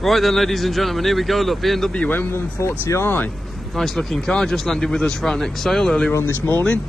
Right then, ladies and gentlemen, here we go. Look, BMW M140i. Nice looking car, just landed with us for our next sale earlier on this morning.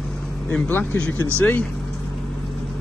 In black, as you can see.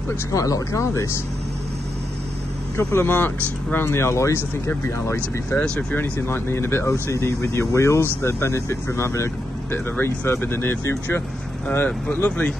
Looks quite a lot of car, this. A Couple of marks around the alloys. I think every alloy, to be fair. So if you're anything like me and a bit OCD with your wheels, they'd benefit from having a bit of a refurb in the near future. Uh, but lovely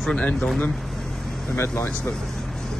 front end on them. The headlights look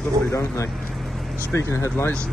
lovely, don't they? Speaking of headlights,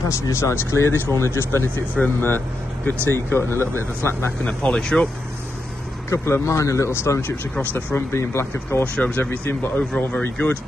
passenger side's clear. This one would just benefit from uh, good T-cut and a little bit of a flat back and a polish up. A couple of minor little stone chips across the front, being black of course shows everything, but overall very good.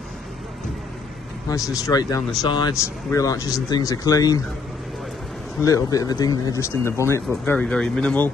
Nice and straight down the sides. Wheel arches and things are clean. A little bit of a ding there just in the bonnet, but very, very minimal.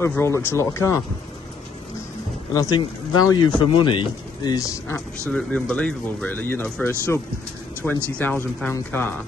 Overall looks a lot of car. And I think value for money is absolutely unbelievable really. You know, for a sub £20,000 car,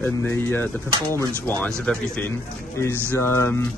and the uh, the performance wise of everything is um,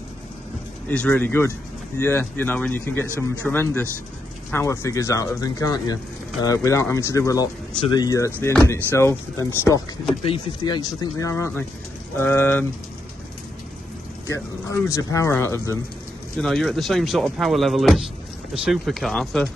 is really good. Yeah, you know, and you can get some tremendous power figures out of them, can't you? Uh, without having to do a lot to the uh, to the engine itself. Them stock is it B58s? I think they are, aren't they? Um, get loads of power out of them. You know, you're at the same sort of power level as a supercar for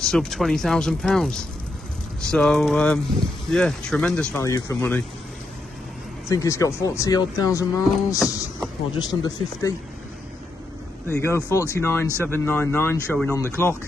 sub twenty thousand pounds. So um, yeah, tremendous value for money. I think it's got 40 odd thousand miles, or just under 50. There you go, 49799 showing on the clock.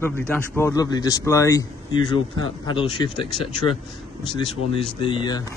Lovely dashboard, lovely display, usual paddle shift, etc. Obviously, this one is the uh,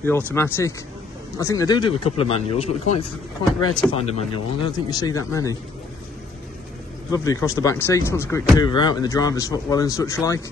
the automatic. I think they do do a couple of manuals, but quite quite rare to find a manual. I don't think you see that many. Lovely across the back seats. Wants a quick hoover out in the driver's footwell and such like.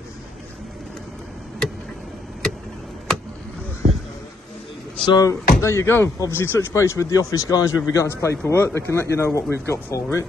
So there you go. Obviously, touch base with the office guys with regards to paperwork. They can let you know what we've got for it.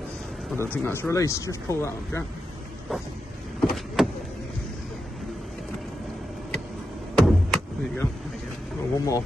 I don't think that's released. Just pull that up, Jack. There you go. Oh, one more.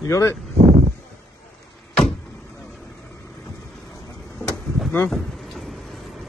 You got it? No?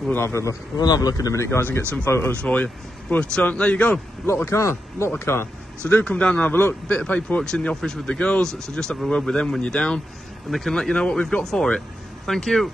We'll have a look. We'll have a look in a minute, guys, and get some photos for you. But um, there you go, lot of car, lot of car. So do come down and have a look. Bit of paperwork's in the office with the girls, so just have a word with them when you're down, and they can let you know what we've got for it. Thank you.